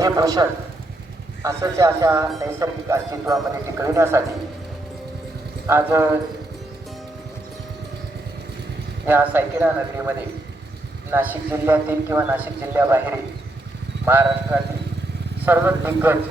हे भूषण असंच अशा नैसर्गिक अस्तित्वामध्ये टिकविण्यासाठी आज या सायकेला नगरीमध्ये नाशिक जिल्ह्यातील किंवा नाशिक जिल्ह्याबाहेरील महाराष्ट्रातील सर्व दिग्गज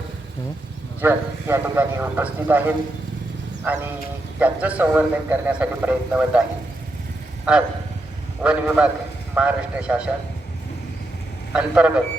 जन या ठिकाणी उपस्थित आहेत आणि त्यांचं संवर्धन करण्यासाठी प्रयत्नवत आहे आज वन विभाग महाराष्ट्र शासन अंतर्गत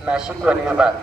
नाशिक वन विभाग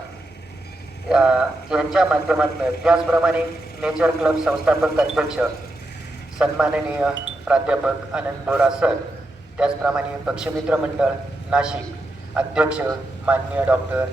या- यांच्या माध्यमातून त्याचप्रमाणे नेचर क्लब संस्थापक अध्यक्ष सन्माननीय प्राध्यापक आनंद बोरा सर त्याचप्रमाणे पक्षमित्र मंडळ नाशिक अध्यक्ष माननीय डॉक्टर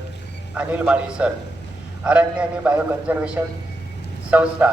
अनिल माळी सर अरण्य आणि बायो कन्झर्वेशन संस्था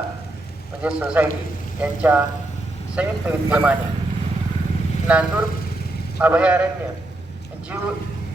म्हणजे सोसायटी यांच्या संयुक्त विद्यमाने नांदूर अभयारण्य जीव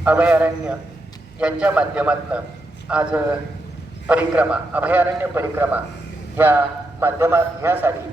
अभयारण्य यांच्या माध्यमातून आज परिक्रमा अभयारण्य परिक्रमा या माध्यमात ह्यासाठी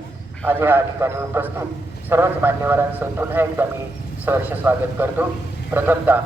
आज ह्या ठिकाणी उपस्थित सर्वच मान्यवरांचं पुन्हा एकदा मी सहर्ष स्वागत करतो. प्रथमतः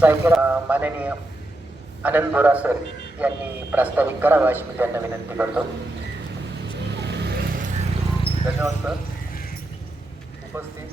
सायकल माननीय आनंद बोरा सर यांनी प्रास्ताविक करावं अशी मी त्यांना विनंती करतो. धन्यवाद सर. उपस्थित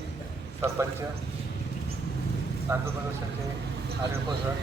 सरपंच नांदूर प्रदेशाचे आरोग्य सर.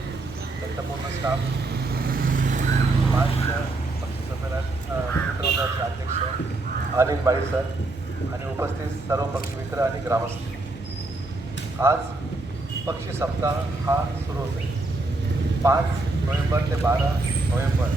त्यांचा पूर्ण स्टाफ महाराष्ट्र पक्षी संमेलन मित्रमंडळाचे अध्यक्ष अनिल बाई सर आणि उपस्थित सर्व पक्षी मित्र आणि ग्रामस्थ. आज पक्षी सप्ताह हा सुरू होतो पाच नोव्हेंबर ते बारा नोव्हेंबर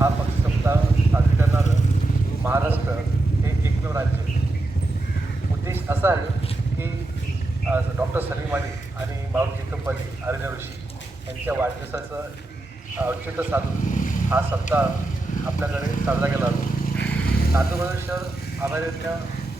हा पक्षी सप्ताह साजरी करणारं महाराष्ट्र हे एकमेव राज्य उद्देश असा आहे की डॉक्टर सलीम अली आणि माऊली जिकप्पली आर्य ऋषी यांच्या वाढदिवसाचं औचित्य साधून हा सप्ताह आपल्याकडे साजरा केला जातो. नांदूर शहर अभयारण्य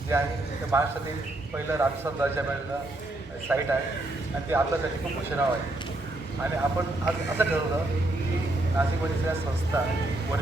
जे आहे ते महाराष्ट्रातील पहिलं राजस्थान दर्जा मिळालेलं साईट आहे. आणि ते आपल्यासाठी खूप उशिराव आहे आणि आपण आज असं ठरवलं की नाशिकमध्ये सगळ्या संस्था वन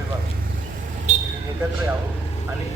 एकत्र यावं आणि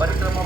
परिक्रमा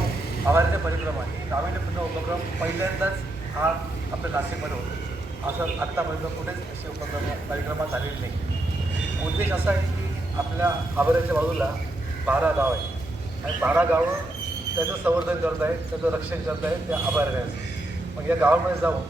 अभयारण्य परिक्रमा ही नाविन्यपूर्ण उपक्रम पहिल्यांदाच हा आपल्या नाशिकमध्ये होतो. असं आत्तापर्यंत कुठेच असे उपक्रम परिक्रमा झालेली नाही. उद्देश असा आहे की आपल्या अभयारण्याच्या बाजूला बारा गाव आहे आणि बारा गावं त्याचं संवर्धन करत आहेत त्याचं रक्षण करत आहेत त्या अभयारण्याचं मग या गावामध्ये जाऊन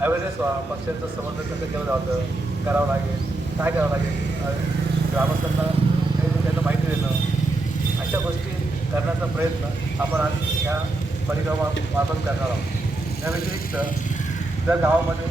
अवेअरनेस व्हा पक्ष्यांचं संवर्धन कसं केलं जातं करावं लागेल काय करावं लागेल ग्रामस्थांना त्यांना माहिती देणं अशा गोष्टी करण्याचा प्रयत्न आपण आज या परिक्रमा मार्फत करणार आहोत. या व्यतिरिक्त जर गावामध्ये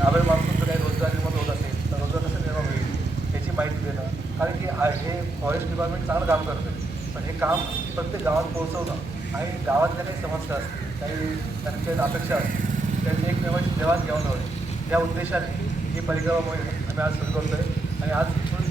अभय माणसांचं जर काही रोजगार निर्माण होत असेल तर रोजगार कसं निर्माण होईल याची माहिती देणं. कारण की हे फॉरेस्ट डिपार्टमेंट चांगलं काम करतं पण हे काम प्रत्येक गावात पोहोचवणं आणि गावातल्या काही समस्या असतील काही त्यांच्या अपेक्षा असतील त्यांनी एकमेकांची देवाण घेऊन होईल या उद्देशाने ही परिक्रमामुळे आम्ही आज सुरू करतो आहे आणि आज इथून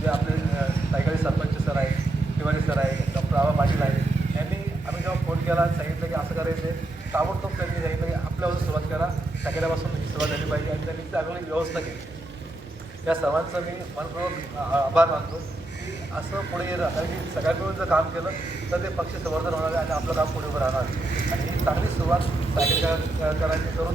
जे आपले सायकाळी सरपंच सर आहेत तिवारी सर आहे डॉक्टर आबा पाटील आहेत यांनी आम्ही जेव्हा फोन केला सांगितलं की असं करायचं आहे ताबडतोब त्यांनी सांगितलं पाहिजे आपल्यापासून सुरुवात करा. सगळ्यापासून सुरुवात झाली पाहिजे आणि त्यांनी चांगली व्यवस्था केली. या सर्वांचं मी मनपूर्वक आभार मानतो की असं पुढे येणं कारण की सगळ्या मिळून जर काम केलं तर ते पक्ष संवर्धन होणार आणि आपलं काम पुढे उभं राहणार आणि ही चांगली सुरुवात सायकल करून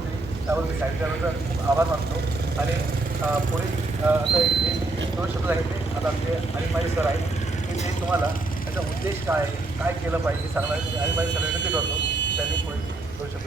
दिली त्यावर मी सायकलचा खूप आभार मानतो. आणि पुढे पुढील आता एक दोन शब्द सांगितले आता आमचे अनिमाई सर आहेत की ते तुम्हाला त्याचा उद्देश काय आहे काय केलं पाहिजे सांगणार आणि अनिमाई सर ते करतो. त्यांनी पुढे दोन शब्द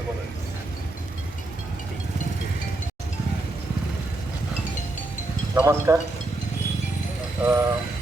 नमस्कार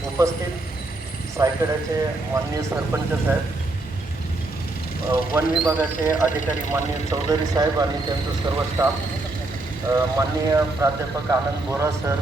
उपस्थित सायकड्याचे माननीय सरपंच साहेब वन विभागाचे अधिकारी माननीय चौधरी साहेब आणि त्यांचं सर्व स्टाफ माननीय प्राध्यापक आनंद बोरा सर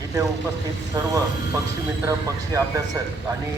इथे उपस्थित सर्व पक्षी मित्र पक्षी अभ्यासक आणि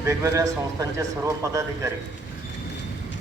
वेगवेगळ्या संस्थांचे सर्व पदाधिकारी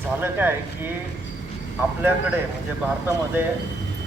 झालं काय की आपल्याकडे म्हणजे भारतामध्ये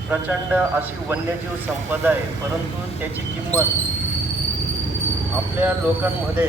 प्रचंड अशी वन्यजीव संपदा आहे परंतु त्याची किंमत आपल्या लोकांमध्ये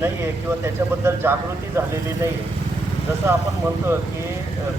नाही आहे किंवा त्याच्याबद्दल जागृती झालेली नाही आहे जसं आपण म्हणतो की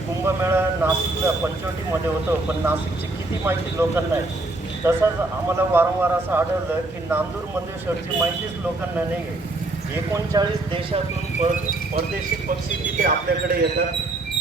कुंभमेळा नाशिकला पंचवटीमध्ये होतो पण नाशिकची किती माहिती लोकांना आहे? तसंच आम्हाला वारंवार असं आढळलं की नांदूर शेवटची माहितीच लोकांना नाही आहे एकोणचाळीस देशातून पर परदेशी पक्षी तिथे आपल्याकडे येतात.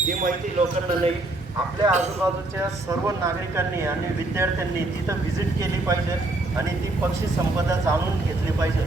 जी माहिती लोकांना नाही आपल्या आजूबाजूच्या सर्व नागरिकांनी आणि विद्यार्थ्यांनी तिथं व्हिजिट केली पाहिजे आणि ती पक्षी संपदा जाणून घेतली पाहिजे.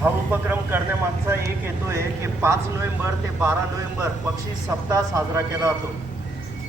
हा उपक्रम करण्यामागचा एक हेतू आहे की पाच नोव्हेंबर ते बारा नोव्हेंबर पक्षी सप्ताह साजरा केला जातो.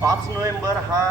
पाच नोव्हेंबर हा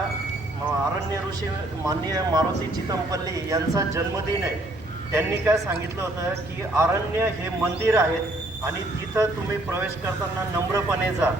अरण्य ऋषी माननीय मारुती चितमपल्ली यांचा जन्मदिन आहे. त्यांनी काय सांगितलं होतं की अरण्य हे मंदिर आहे आणि तिथं तुम्ही प्रवेश करताना नम्रपणे जा.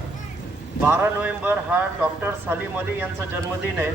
बारा नोव्हेंबर हा डॉक्टर सालीम अली यांचा जन्मदिन आहे.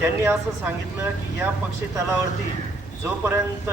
त्यांनी असं सांगितलं की या पक्षी तलावरती जोपर्यंत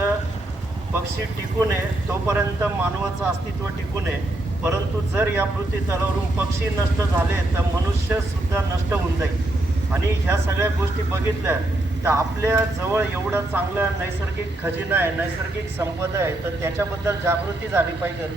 पक्षी टिकून आहे तोपर्यंत मानवाचं अस्तित्व टिकून आहे. परंतु जर या पृथ्वी तलावरून पक्षी नष्ट झाले तर मनुष्यसुद्धा नष्ट होऊन जाईल. आणि ह्या सगळ्या गोष्टी बघितल्या तर आपल्या जवळ एवढा चांगला नैसर्गिक खजिना आहे नैसर्गिक संपदा आहे तर त्याच्याबद्दल जागृती झाली पाहिजे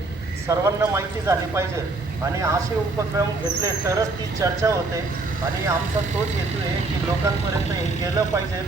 सर्वांना माहिती झाली पाहिजे. आणि असे उपक्रम घेतले तरच ती चर्चा होते. आणि आमचा तोच हेतू आहे की लोकांपर्यंत हे गेलं पाहिजे.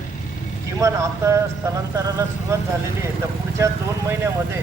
किमान आता स्थलांतराला सुरुवात झालेली आहे तर पुढच्या दोन महिन्यामध्ये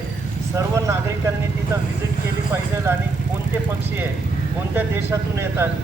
सर्व नागरिकांनी तिथं व्हिजिट केली पाहिजे. आणि कोणते पक्षी आहे कोणत्या देशातून येतात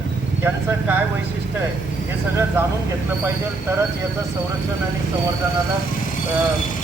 त्यांचं काय वैशिष्ट्य आहे हे सगळं जाणून घेतलं पाहिजे. तरच याचं संरक्षण आणि संवर्धनाला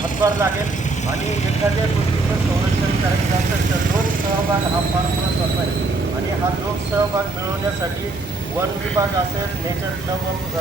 हातभार लागेल. आणि एखाद्या गोष्टीचं संरक्षण करायचं असेल तर लोकसहभाग हा फार महत्त्वाचा आहे. आणि हा लोकसहभाग मिळवण्यासाठी वन विभाग असेल nature club of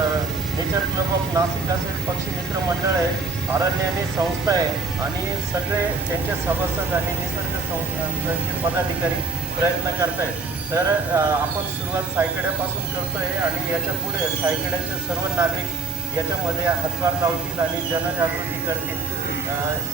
nature club of Nashik असेल पक्षी मित्र मंडळ आहे अरण्य आणि संस्था आहे. आणि सगळे त्यांचे सभासद आणि निसर्ग संस्थांचे पदाधिकारी प्रयत्न करतायत. तर आपण सुरुवात सायकड्यापासून करतो आहे आणि याच्यापुढे सायकड्याचे सर्व नागरिक याच्यामध्ये हातभार लावतील आणि जनजागृती करतील.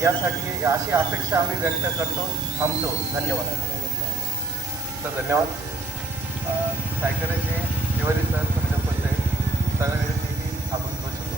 यासाठी अशी अपेक्षा आम्ही व्यक्त करतो थांबतो. धन्यवाद. तर धन्यवाद. सायकड्याचे दिवाळी सर पंचपत आहे सगळ्यांनी आपण करू शकतो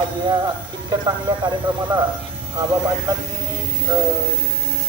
आज या इतक्या चांगल्या कार्यक्रमाला आबा पाटलांनी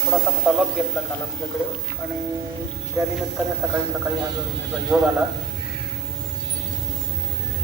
थोडासा फॉलोअप घेतला काल आमच्याकडे. आणि त्या निमित्ताने सकाळी सकाळी हा जो योग आला.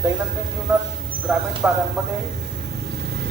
दैनंदिन जीवनात ग्रामीण भागांमध्ये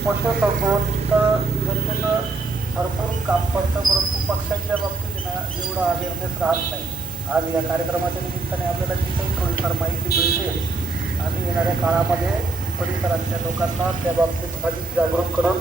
पशुसंवर्धन जनतेनं भरपूर काम पडतं परंतु पक्ष्यांच्या बाबतीत ना एवढा अवेअरनेस राहत नाही. आज या कार्यक्रमाच्या निमित्ताने आपल्याला तिथेही थोडीफार माहिती मिळते आणि येणाऱ्या काळामध्ये परिसरातल्या लोकांना त्या बाबतीत अधिक जागरूक करून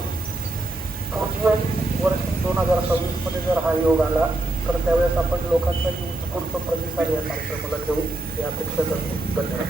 पुढच्या वर्ष दोन हजार सव्वीसमध्ये जर हा योग आला तर त्यावेळेस आपण लोकांचा उत्स्फूर्त प्रतिसाद या कार्यक्रमाला देऊ. ही अपेक्षा करतो. धन्यवाद.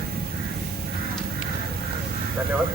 धन्यवाद.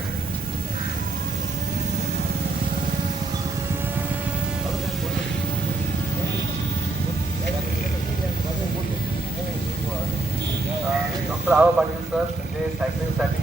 डॉक्टर आवा पाटील सर म्हणजे सायकलिंगसाठी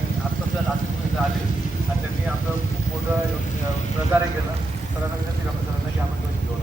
सर आले. आणि त्यांनी आपलं खूप मोठं प्रकारे केलं. तर सरांना की आपण घेऊन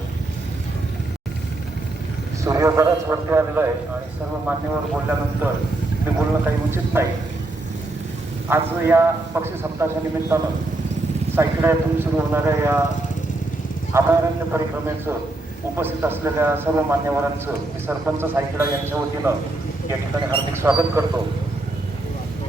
सूर्य बराच वरती आलेला आहे आणि सर्व मान्यवर बोलल्यानंतर मी बोलणं काही उचित नाही. आज या पक्षी सप्ताहाच्या निमित्तानं सायकड्यातून सुरू होणाऱ्या या अभयारण्य परिक्रमेचं उपस्थित असलेल्या सर्व मान्यवरांचं मी सरपंच सायकडा यांच्या वतीनं या ठिकाणी हार्दिक स्वागत करतो.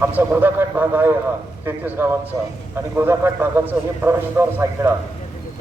आमचा गोदाकाठ भाग आहे हा तेहतीस गावांचा. आणि गोदाकाठ भागाचं हे प्रवेशद्वार सायखेडा.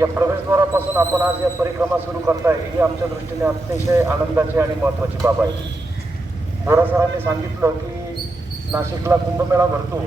या प्रवेशद्वारापासून आपण आज या परिक्रमा सुरू करताय ही आमच्या दृष्टीने अतिशय आनंदाची आणि महत्त्वाची बाब आहे. बोरा सरांनी सांगितलं की नाशिकला कुंभमेळा भरतो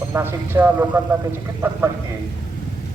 पण नाशिकच्या लोकांना त्याची कितपत माहिती आहे?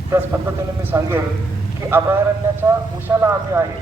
त्याच पद्धतीने मी सांगेन की अभयारण्याच्या उशाला आम्ही आहे.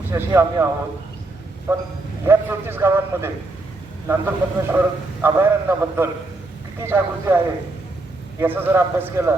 उशाशी आम्ही आहोत. पण या चौतीस गावांमध्ये नांदूर पद्मेश्वर अभयारण्याबद्दल किती जागृती आहे? याचा जर अभ्यास केला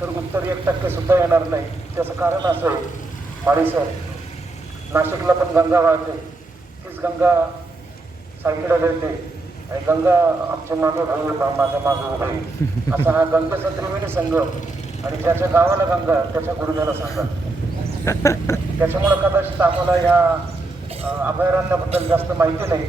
तर उत्तर एक टक्के सुद्धा येणार नाही. त्याचं कारण असं आहे माळी सर नाशिकला पण गंगा वाहते. तीच गंगा सायकडे येते आणि गंगा आमच्या मागे भाऊ माझ्या मागे उभे असा हा गंगेचा त्रिवेणी संगम आणि ज्याच्या गावाला गंगा त्याच्या गुरुजाला सांगा. त्याच्यामुळं कदाचित आम्हाला या अभयारण्याबद्दल जास्त माहिती नाही.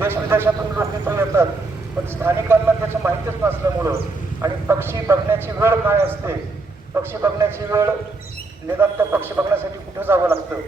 देश विदेशातून लोक येतात. पण स्थानिकांना त्याची माहितीच नसल्यामुळं आणि पक्षी बघण्याची वेळ काय असते? पक्षी बघण्याची वेळ निदान त्या पक्षी बघण्यासाठी कुठे जावं लागतं?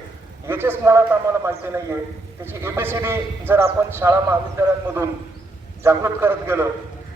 याचेच मुळात आम्हाला माहिती नाही आहे त्याची एबीसीडी जर आपण शाळा महाविद्यालयांमधून जागृत करत गेलो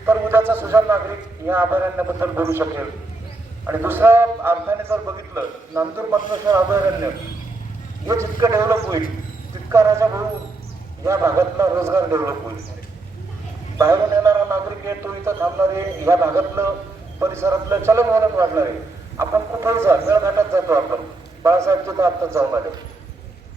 तर उद्याचा सुजाण नागरिक या अभयारण्याबद्दल बोलू शकेल. आणि दुसऱ्या अर्थाने जर बघितलं नांदूर पद्मेश्वर अभयारण्य हे जितकं डेव्हलप होईल तितका राजा भाऊ या भागातला रोजगार डेव्हलप होईल. बाहेरून येणारा नागरिक आहे तो इथं थांबणार आहे या भागातलं परिसरातलं चलनवलन वाढणार आहे. आपण कुठेही जा मेळघाटात जातो आपण. बाळासाहेब तिथं आत्ता जाऊन आले.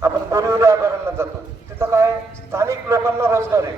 आपण बोरिवली अभयारण्यात जातो. तिथं काय स्थानिक लोकांना रोजगार आहे.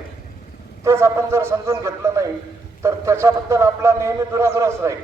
तेच आपण जर समजून घेतलं नाही तर त्याच्याबद्दल आपला नेहमी दुराग्रह राहील.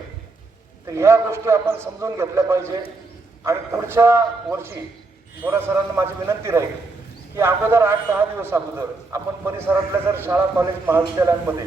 तर ह्या गोष्टी आपण समजून घेतल्या पाहिजे. आणि पुढच्या वर्षी बोरा सरांना माझी विनंती राहील. की अगोदर आठ दहा दिवस अगोदर आपण परिसरातल्या जर शाळा कॉलेज महाविद्यालयांमध्ये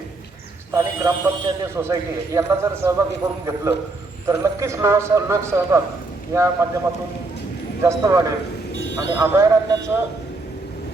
स्थानिक ग्रामपंचायती सोसायटी यांना जर सहभागी करून घेतलं तर नक्कीच लोक लोकसहभाग या माध्यमातून जास्त वाढेल. आणि अभयारण्याचं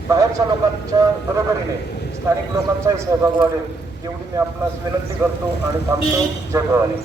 बाहेरच्या लोकांच्या बरोबरीने स्थानिक लोकांचाही सहभाग वाढेल एवढी मी आपणास विनंती करतो आणि थांबतो. जय भवानी.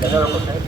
धन्यवाद साहेब.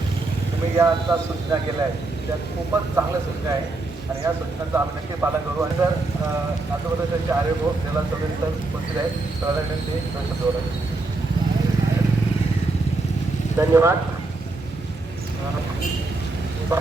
तुम्ही या आता सूचना केल्या आहेत. त्या खूपच चांगल्या सूचना आहे आणि या सूचनांचं आम्ही नक्की पालन करू. आणि जर आजूबाजूचे आर्य भाऊ देवाल चौधरी सर उपस्थित आहेत विनंती दोन शब्द बोला. धन्यवाद.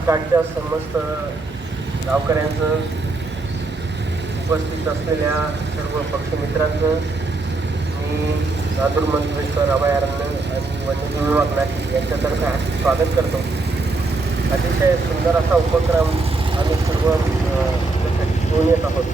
काठच्या समस्त गावकऱ्यांचं उपस्थित असलेल्या सर्व पक्षमित्रांचं मी नादूर मंत्रेश्वर अभयारण्य आणि वन्यजीव विभाग नाशिक यांच्यातर्फे स्वागत करतो. अतिशय सुंदर असा उपक्रम आम्ही सर्व घेऊन येत आहोत.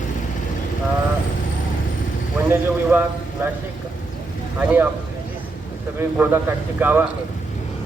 वन्यजीव विभाग नाशिक आणि आपली जी सगळी गोदाकाठची गावं आहेत.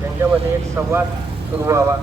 त्यांच्यामध्ये एक संवाद सुरू व्हावा.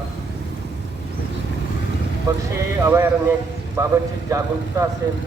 पक्षी अभयारण्याबाबतची जागरूकता असेल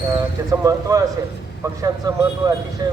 त्याचं महत्त्व असेल पक्ष्यांचं महत्त्व अतिशय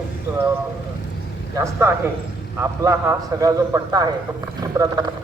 जास्त आहे. आपला हा सगळा जो पट्टा आहे तो क्षेत्रात आहे.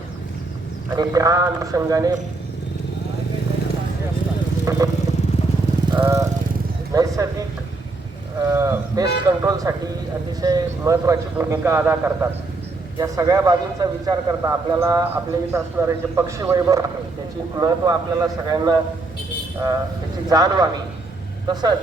आणि त्या अनुषंगाने नैसर्गिक पेस्ट कंट्रोलसाठी अतिशय महत्त्वाची भूमिका अदा करतात. या सगळ्या बाबींचा विचार करता आपल्याला आपल्या इथं असणारे जे पक्षी वैभव आहे त्याची महत्त्व आपल्याला सगळ्यांना त्याची जाण व्हावी. तसंच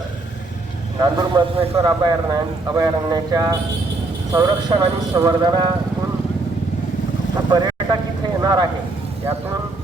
नांदूर मधमेश्वर अभयारण्य अभयारण्याच्या संरक्षण आणि संवर्धनातून पर्यटक इथे येणार आहे यातून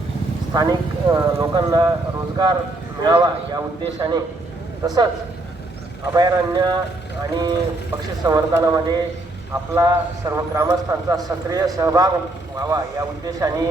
स्थानिक लोकांना रोजगार मिळावा या उद्देशाने. तसंच अभयारण्य आणि पक्षी संवर्धनामध्ये आपला सर्व ग्रामस्थांचा सक्रिय सहभाग व्हावा या उद्देशाने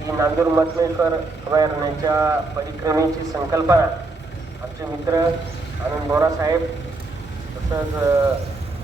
ही नांदूर मधमेश्वर अभयारण्याच्या परिक्रमेची संकल्पना आमचे मित्र आनंद बोरा साहेब तसंच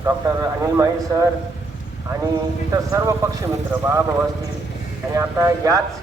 डॉक्टर अनिल माळी सर आणि इतर सर्व पक्षमित्र बाळाभाऊ असतील. आणि आता याच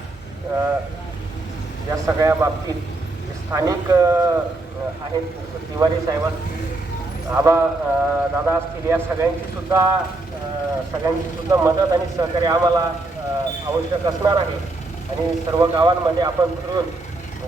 या सगळ्या बाबतीत स्थानिक आहेत तिवारी साहेबांची आबा दादा असतील या सगळ्यांची सुद्धा सगळ्यांची सुद्धा मदत आणि सहकार्य आम्हाला आवश्यक असणार आहे. आणि सर्व गावांमध्ये आपण फिरून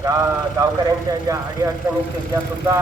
गा गावकऱ्यांच्या ज्या अडीअडचणी असतील त्यासुद्धा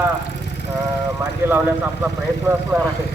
मार्गी लावण्याचा आपला प्रयत्न असणार आहे.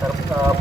तर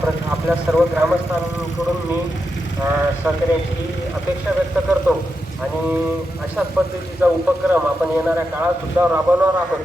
प्र आपल्या सर्व ग्रामस्थांकडून मी सहकार्याची अपेक्षा व्यक्त करतो. आणि अशाच पद्धतीचा उपक्रम आपण येणाऱ्या काळात सुद्धा राबवणार आहोत.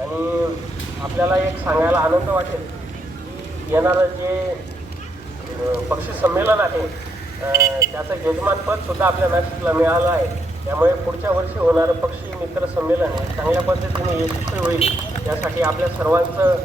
आणि आपल्याला एक सांगायला आनंद वाटेल की येणारं जे अ, पक्षी संमेलन आहे त्याचं यजमानपद सुद्धा आपल्या नाशिकला मिळालं आहे. त्यामुळे पुढच्या वर्षी होणारं पक्षी मित्र संमेलन हे चांगल्या पद्धतीने यशस्वी होईल यासाठी आपल्या सर्वांचं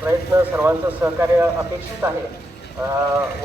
प्रयत्न सर्वांचं सहकार्य अपेक्षित आहे.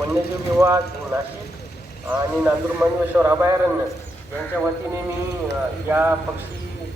वन्यजीव विभाग नाशिक आणि नांदूर मणवेश्वर अभयारण्य यांच्या वतीने मी या पक्षी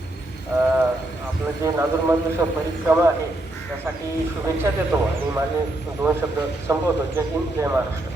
आपलं जे नांदूर परिक्रमा आहे त्यासाठी शुभेच्छा देतो आणि माझे दोन शब्द संपवतो. जय हिंद जय महाराष्ट्र.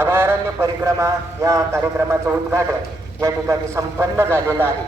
अभयारण्य परिक्रमा या कार्यक्रमाचं उद्घाटन या ठिकाणी संपन्न झालेलं आहे.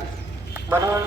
म्हणून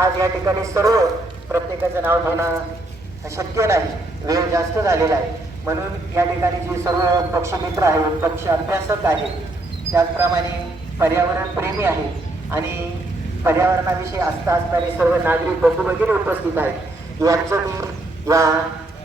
आज या ठिकाणी सर्व प्रत्येकाचं नाव घेणं शक्य नाही. वेळ जास्त झालेला आहे. म्हणून या ठिकाणी जे सर्व पक्षमित्र आहेत पक्ष अभ्यासक आहेत त्याचप्रमाणे पर्यावरण प्रेमी आहेत आणि पर्यावरणाविषयी आस्था असणारे सर्व नागरिक बंधू उपस्थित आहेत. यांचं मी या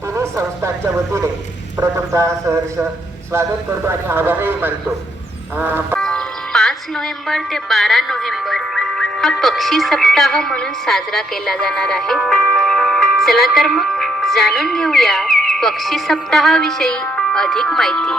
तिन्ही संस्थांच्या वतीने प्रथमतः सहर्ष स्वागत करतो आणि आभारही मानतो. पाच नोव्हेंबर ते बारा नोव्हेंबर हा पक्षी सप्ताह म्हणून साजरा केला जाणार आहे. चला तर मग जाणून घेऊया पक्षी सप्ताहाविषयी अधिक माहिती.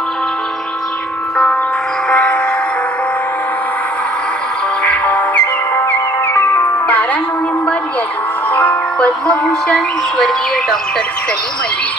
बारा नोव्हेंबर या दिवशी पद्मभूषण स्वर्गीय डॉक्टर सलीम अली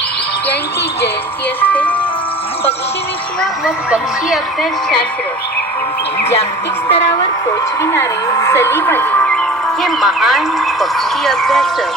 यांची जयंती असते. पक्षी विश्व व पक्षी अभ्यासशास्त्र जागतिक स्तरावर पोचविणारे सलीम अली हे महान पक्षी अभ्यासक.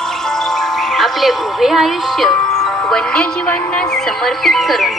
आपले उभे आयुष्य वन्यजीवांना समर्पित करून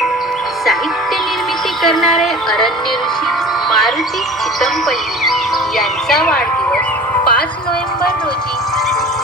साहित्य निर्मिती करणारे अरण्य ऋषी मारुती चितमपल्ली यांचा वाढदिवस पाच नोव्हेंबर रोजी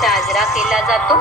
साजरा केला जातो.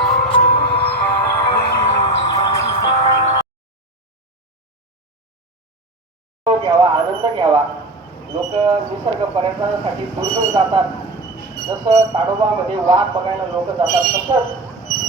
घ्यावा आनंद घ्यावा. लोक निसर्ग पर्यटनासाठी दूर जातात. जसं ताडोबामध्ये वाघ बघायला लोक जातात तसंच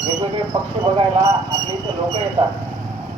वेगवेगळे पक्षी बघायला आपल्या इथे लोक येतात.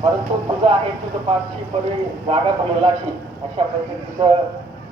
परंतु तुझं आहे तुझं पाचशी परी जागा बनवलाशी अशा पद्धतीचं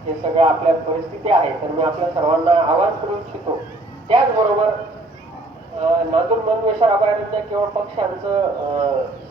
हे सगळं आपल्या परिस्थिती आहे. तर मी आपल्या सर्वांना आवाज करू इच्छितो. त्याचबरोबर नादूर नांदूर मनवेश्वर अभयारण्य केवळ पक्ष्यांचं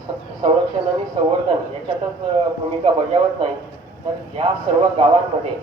स- संरक्षण आणि संवर्धन याच्यातच भूमिका बजावत नाही. तर या सर्व गावांमध्ये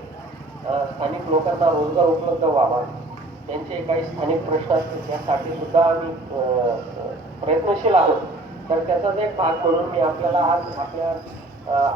स्थानिक लोकांना रोजगार उपलब्ध व्हावा. त्यांचे काही स्थानिक प्रश्न असतील त्यासाठी सुद्धा आम्ही प्रयत्नशील आहोत. तर त्याचाच एक भाग म्हणून मी आपल्याला आज आपल्या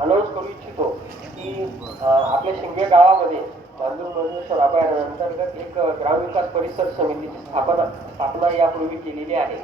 अनाऊन्स करू इच्छितो की आपल्या शिंगे गावामध्ये नांदूर मनवेश्वर अंतर्गत एक ग्रामविकास परिसर समितीची स्थापना स्थापना यापूर्वी केलेली आहे.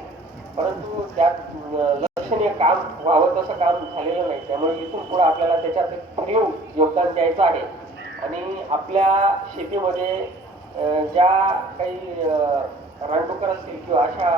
परंतु त्यात लक्षणीय काम व्हावं तसं काम झालेलं नाही. त्यामुळे इथून पुढे आपल्याला त्याच्यात एक भरीव योगदान द्यायचं आहे. आणि आपल्या शेतीमध्ये ज्या काही रानडुकर असतील किंवा अशा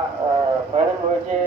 प्राण्यांमुळे जे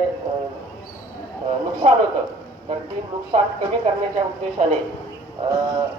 नुकसान होतं तर ते नुकसान कमी करण्याच्या उद्देशाने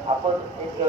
आपण एक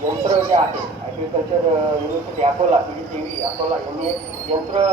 यंत्र जे आहे agriculture university Akola P D T Akola यांनी एक यंत्र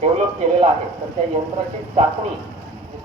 डेव्हलप केलेलं आहे. तर त्या यंत्राची चाचणी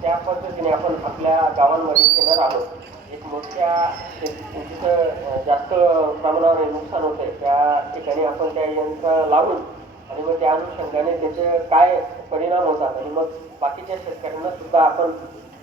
त्या पद्धतीने आपण आपल्या गावांमध्ये घेणार आहोत. एक मोठ्या शेत- जास्त प्रमाणावर नुकसान होत आहे. त्या ठिकाणी आपण त्या यंत्र लावून आणि मग त्या अनुषंगाने त्याचे काय परिणाम होतात आणि मग बाकीच्या शेतकऱ्यांना सुद्धा आपण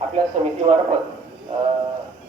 आपल्या समितीमार्फत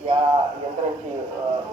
या यंत्रांची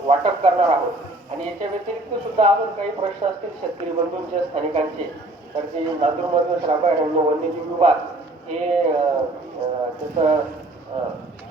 वाटप करणार आहोत. आणि याच्या व्यतिरिक्त सुद्धा अजून काही प्रश्न असतील शेतकरी बंधूंचे स्थानिकांचे. तर ते नांदूरमधून अभयारण्य वन्यजीव विभाग हे त्याचं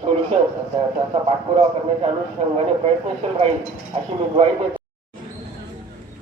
सोल्युशन त्याचा पाठपुरावा करण्याच्या अनुषंगाने प्रयत्नशील राहील अशी मी ग्वाही देतो.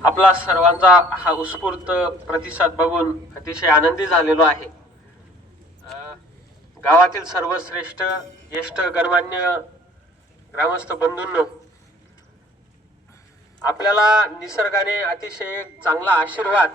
आपला सर्वांचा हा उत्स्फूर्त प्रतिसाद बघून अतिशय आनंदी झालेलो आहे. गावातील सर्वश्रेष्ठ ज्येष्ठ गणमान्य ग्रामस्थ बंधूंनो आपल्याला निसर्गाने अतिशय चांगला आशीर्वाद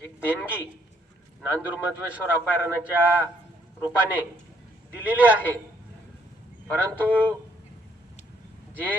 एक देणगी नांदूर मध्वेश्वर अभयारण्याच्या रूपाने दिलेली आहे. परंतु जे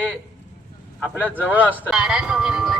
आपल्या जवळ असतं बारा नोव्हेंबर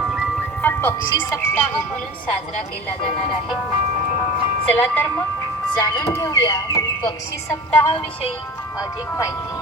हा पक्षी सप्ताह म्हणून साजरा केला जाणार आहे. चला तर मग जाणून घेऊया पक्षी सप्ताहाविषयी अधिक माहिती.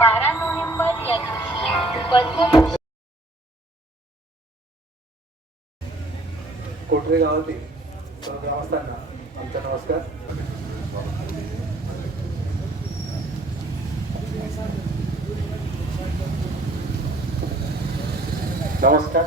बारा नोव्हेंबर या दिवशी पद्मभूषण कोटरे गावातील? सर्व ग्रामस्थांना आमचा नमस्कार. नमस्कार.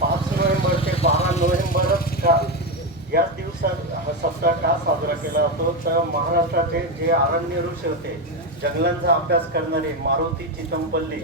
पाच नोव्हेंबर ते बारा नोव्हेंबरच का? याच दिवसात हा सप्ताह का साजरा केला जातो? तर महाराष्ट्राचे जे अरण्य ऋषी होते जंगलांचा अभ्यास करणारे मारुती चितमपल्ली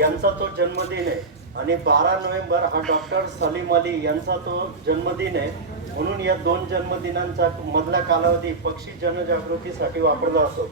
यांचा तो जन्मदिन आहे. आणि बारा नोव्हेंबर हा डॉक्टर सलीम अली यांचा तो जन्मदिन आहे. म्हणून या दोन जन्मदिनांचा मधला कालावधी पक्षी जनजागृतीसाठी वापरला जातो.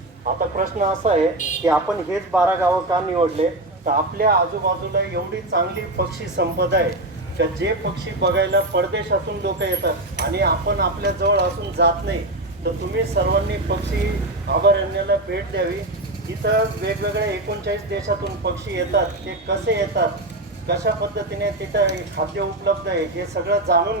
आता प्रश्न असा आहे की आपण हेच बारा गावं का निवडले? तर आपल्या आजूबाजूला एवढी चांगली पक्षी संपदा आहे का जे पक्षी बघायला परदेशातून लोक येतात आणि आपण आपल्या जवळ असून जात नाही? तर तुम्ही सर्वांनी पक्षी अभयारण्याला भेट द्यावी. इथं वेगवेगळ्या एकोणचाळीस देशातून पक्षी येतात. ते कसे येतात? कशा पद्धतीने तिथं खाद्य उपलब्ध आहे हे सगळं जाणून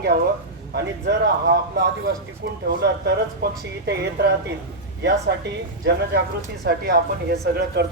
घ्यावं आणि जर हा आपला आदिवास टिकून ठेवला तरच पक्षी इथे येत राहतील यासाठी जनजागृतीसाठी आपण हे सगळं करतो.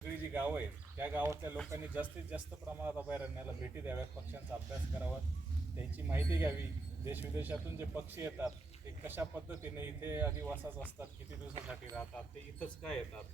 सगळी जी गावं आहेत त्या गावातल्या लोकांनी जास्तीत जास्त प्रमाणात अभयारण्याला भेटी द्याव्यात पक्ष्यांचा अभ्यास करावा त्यांची माहिती घ्यावी देश विदेशातून जे पक्षी येतात ते कशा पद्धतीने इथे आदिवासाच असतात किती दिवसासाठी राहतात ते इथंच काय येतात?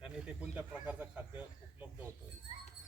त्यांनी ते कोणत्या प्रकारचं खाद्य उपलब्ध होतं?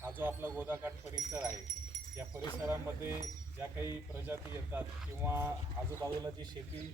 हा जो आपला गोदाकाठ परिसर आहे या परिसरामध्ये ज्या काही प्रजाती येतात किंवा आजूबाजूला जी शेती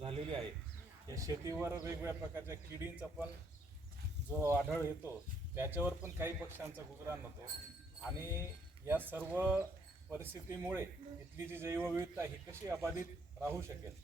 झालेली आहे या शेतीवर वेगवेगळ्या प्रकारच्या किडींचा पण जो आढळ येतो त्याच्यावर पण काही पक्ष्यांचा गुजराण होतो. आणि या सर्व परिस्थितीमुळे इथली जी जैवविविधता ही कशी अबाधित राहू शकेल?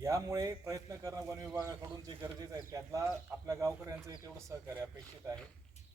यामुळे प्रयत्न करणं वन विभागाकडून जे गरजेचं आहे त्यातला आपल्या गावकऱ्यांचं तेवढं सहकार्य अपेक्षित आहे.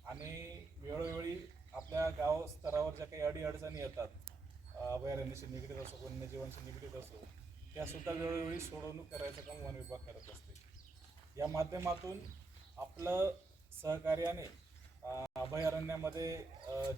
आणि वेळोवेळी आपल्या गाव स्तरावर ज्या काही अडीअडचणी येतात अभयारण्याशी निगडीत असो वन्यजीवांशी निगडीत असो त्यासुद्धा वेळोवेळी सोडवणूक करायचं काम वन विभाग करत असते. या माध्यमातून आपलं सहकार्याने अभयारण्यामध्ये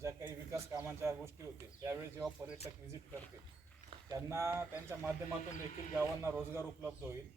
ज्या काही विकास कामांच्या गोष्टी होतील त्यावेळी जेव्हा पर्यटक व्हिजिट करतील त्यांना त्यांच्या माध्यमातून देखील गावांना रोजगार उपलब्ध होईल.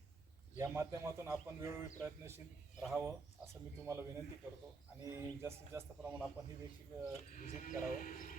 या माध्यमातून आपण वेळोवेळी प्रयत्नशील राहावं असं मी तुम्हाला विनंती करतो. आणि जास्तीत जास्त प्रमाणात आपण ही देखील व्हिजिट करावं.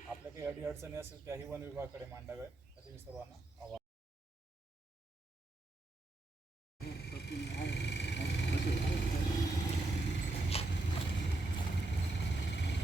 आपल्या काही अडीअडचणी असेल त्याही वन विभागाकडे मांडाव्या असे मी सर्वांना आवाहन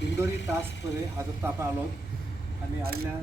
इंदोरी टास्कमध्ये हा आता आपण आलो आणि आलेल्या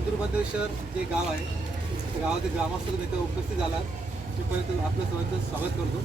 नांदूरमध्ये शहर जे गाव आहे त्या गावातील ग्रामस्थ इथे उपस्थित झाला ते पर्यंत आपलं सर्वांचं स्वागत करतो.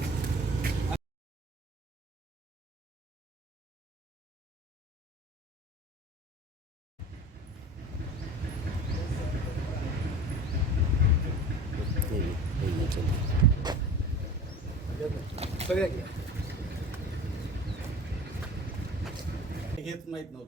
हेच माहीत नव्हतं.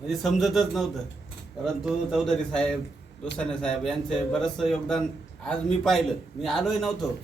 म्हणजे समजतच नव्हतं. परंतु चौधरी साहेब दोसाने साहेब यांचे बरंचसं योगदान आज मी पाहिलं. मी आलोय नव्हतो.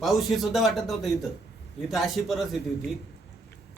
पाऊसही सुद्धा वाटत नव्हतं इथं. इथं अशी परिस्थिती होती.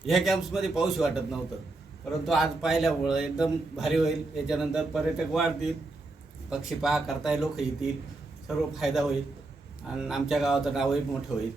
ह्या कॅम्प्समध्ये पाऊस वाटत नव्हतं. परंतु आज पाहिल्यामुळं एकदम भारी होईल. याच्यानंतर पर्यटक वाढतील. पक्षी पहा करताय लोक येतील. सर्व फायदा होईल. आणि आमच्या गावाचं नावही मोठं होईल.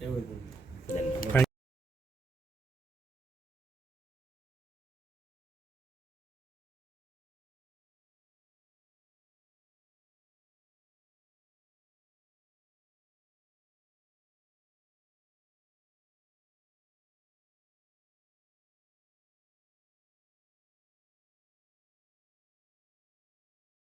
एवढं